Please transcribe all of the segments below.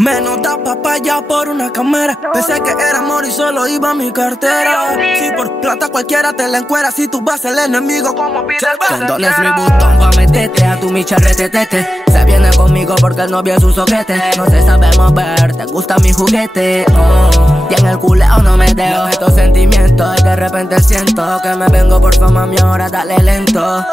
Menos da papaya por una cámara. Pensé que era amor y solo iba mi cartera. Si por plata cualquiera te la encuera, si tú vas el enemigo, como pide Condones Louis Vuitton pa' meterte a tu micha retetete. Se viene conmigo porque el novio es un soquete. No se sabe mover, te gusta mi juguete. Oh. Y en el culeo no me dejo estos sentimientos. Y de repente siento que me vengo por fama, mi ahora dale lento.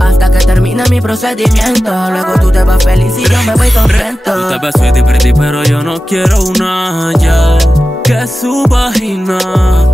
Hasta que termine mi procedimiento. Luego tú te vas feliz y yo me voy contento. Tú te ves sweetie pretty, pero yo no quiero una ya. Que su vagina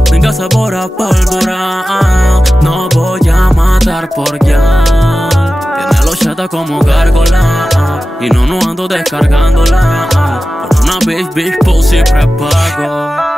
tenga sabor a pólvora. No voy a matar por ya. Tiene los chatas como gárgola. Y no, no ando descargándola. Por una bitch, bitch, pussy prepago.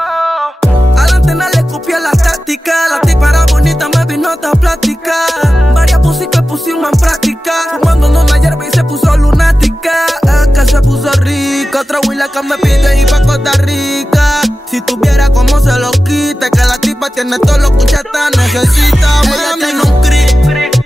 Que me pide ir pa' Costa Rica. Si tuviera como se lo quite, que la tipa tiene todo lo que usted necesita. Ella tiene un cri.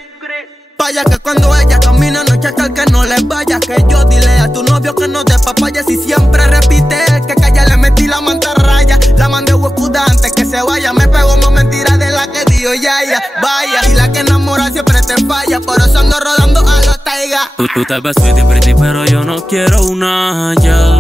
Vaya que cuando ella camina no checa el que no le vaya. Que yo dile a tu novio que no te papaya Si siempre repite que calla le metí la mantarraya La mandé huecuda antes que se vaya. Me pegó más mentira de la que dio ya, ya. Vaya, y la que enamora siempre te falla. Por eso ando rodando a los taiga. Tú, tú te ves sweetie pretty pero yo no quiero una ya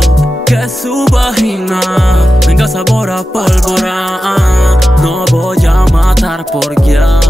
Que su vagina tenga sabor a pólvora. No voy a matar por ya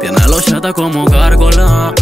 Tiene los chatas como gárgola.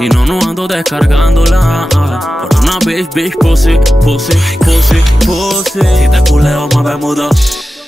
Y no, no ando descargándola. Por una bitch, bitch, pussy, pussy, pussy, pussy. Si te culeo, me mudo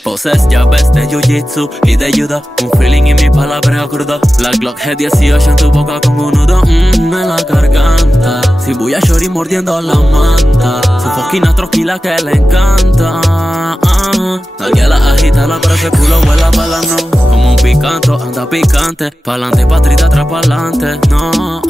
Poses llaves de jiu-jitsu y de judo. Un feeling y mi palabra crudo La Glock G18 en tu boca con un nudo mmm, en la garganta. Si voy a shorty mordiendo la manta. Su foquina troquila que le encanta ah, Nadie la agita, la ese culo vuela para no. Como un picanto, anda picante. Pa'lante, patrita, atrás pa'lante No,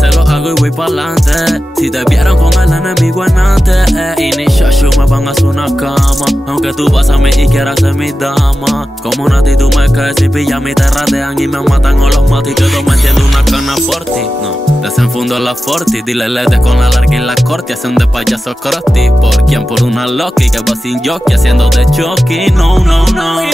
se lo hago y voy pa'lante. Si te vieron con el enemigo en antes eh, Y ni shashu me van a hacer una cama. Aunque tú vas a mí y quieras ser mi dama. Como Nati tú me caes y pijama y te ratean Y me matan o los mato. Y quedo metiendo una cana por ti No, desenfundo la forti Dile lete con la larga y la corte Hacen de payaso crusty ¿Por quién? Por una loki que va sin jockey Haciendo de choque No, no, no Y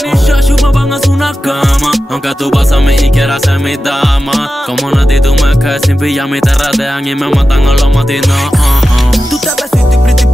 shashu me van a una cama Aunque tú vas a mí y quieras ser mi dama Como Nati tú me caes sin pijama y te ratean Y me matan o los mato y no uh, uh. Tú te ves pretty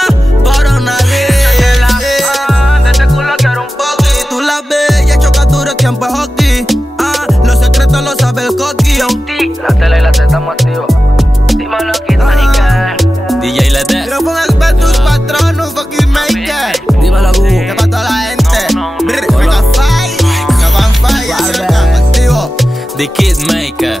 The Kid Maker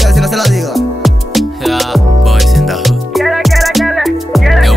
Y así no se lo digo. Yeah, boys in the hood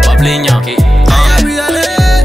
Pabliño.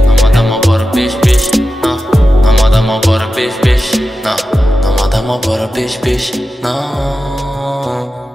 Nos matamos por bitch, bitch, no. Nos matamos por bitch, bitch, no. Nos matamos por bitch, bitch, no.